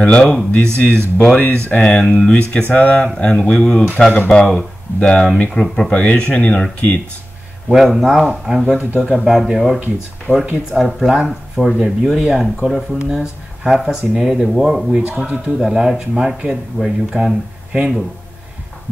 Hello, this is Boris and Luis Quesada, and we will talk about the micropropagation in orchids. Well, now I'm going to talk about the orchids. Orchids are plants for their beauty and colorfulness have fascinated the world, which constitute a large market where you can handle.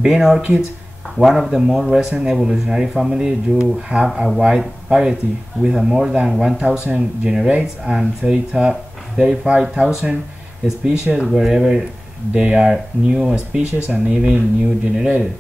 Being orchids, one of the most recent evolutionary families, you have a wide variety with more than 1,000 generates and 35,000 species wherever they are new species and even new generated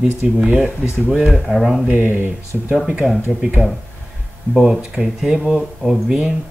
distributed, distributed around the subtropical and tropical but capable of being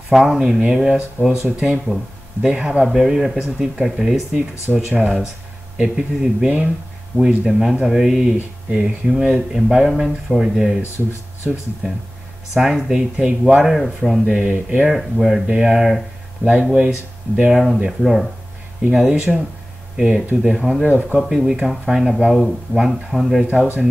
found in areas also temple. They have a very representative characteristic such as epiphytic vein which demands a very uh, humid environment for their subsistence. Since they take water from the air where they are Likewise, there are on the floor. In addition uh, to the hundred of copies, we can find about 100,000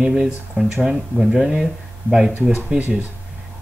hybrids conjoined by two species.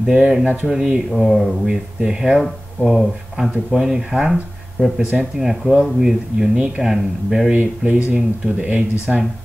They are naturally or with the help of anthropomorphic hands representing a cross with unique and very pleasing to the age design.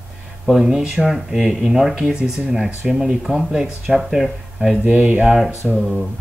Pollination uh, in orchids is an extremely complex chapter as they are so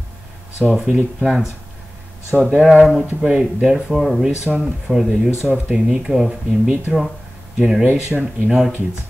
zoophilic plants. So there are multiple therefore reasons for the use of technique of in vitro generation in orchids.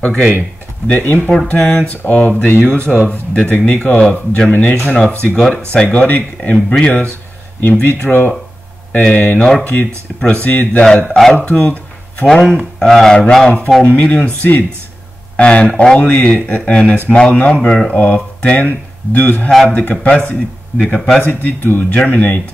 Okay, the importance of the use of the technique of germination of zygotic embryos in vitro in orchids proceed that although form uh, around 4 million seeds and only a, a small number of 10 do have the capacity the capacity to germinate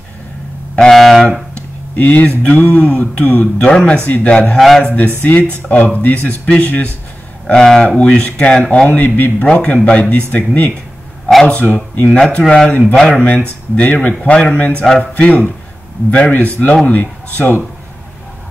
uh, is due to dormancy that has the seeds of this species uh, which can only be broken by this technique. Also, in natural environments, their requirements are filled very slowly, so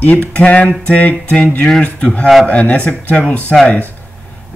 it can take 10 years to have an acceptable size.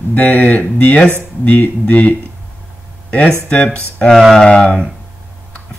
The, the, the, the steps uh,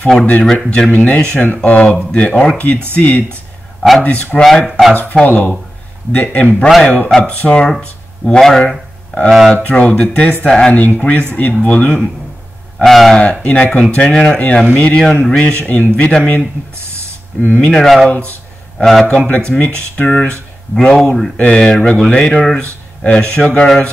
for the germination of the orchid seeds are described as follow. The embryo absorbs water uh, through the testa and increases its volume uh, in a container in a medium rich in vitamins, minerals, uh, complex mixtures, growth uh, regulators, uh, sugars,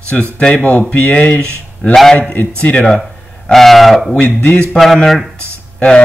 stable pH, light, etc. Uh, with these parameters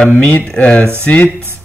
meat uh, seeds,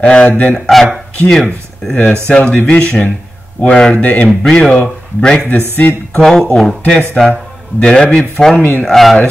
uh, then active uh, cell division, where the embryo breaks the seed coat or testa, thereby forming a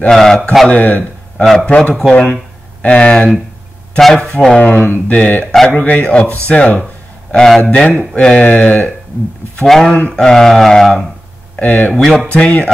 uh, called uh, protocorm and type from the aggregate of cell. Uh, then form we obtain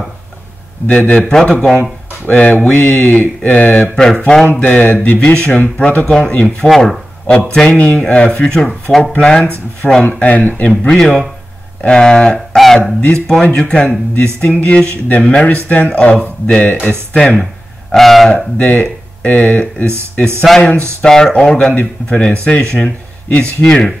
the, the protocorm uh, we uh, performed the division protocol in four, obtaining uh, future four plants from an embryo. Uh, at this point, you can distinguish the meristem of the stem. Uh, the uh, science star organ differentiation is here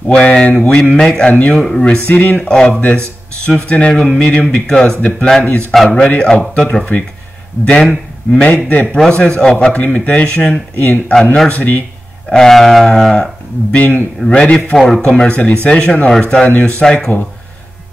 when we make a new reseeding of the sustainable medium because the plant is already autotrophic then make the process of acclimatization in a nursery uh, being ready for commercialization or start a new cycle.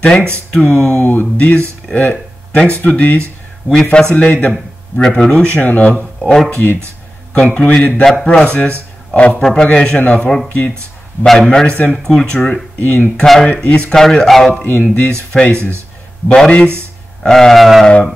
Thanks to this, uh, thanks to this, we facilitate the reproduction of orchids. Concluded that process of propagation of orchids by meristem culture in is carried out in these phases. Bodies, uh,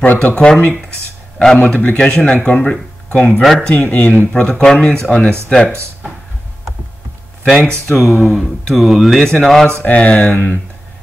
protocormics uh, multiplication and converting in protocormins on steps. Thanks to to listen us and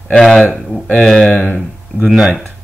uh, uh, good night.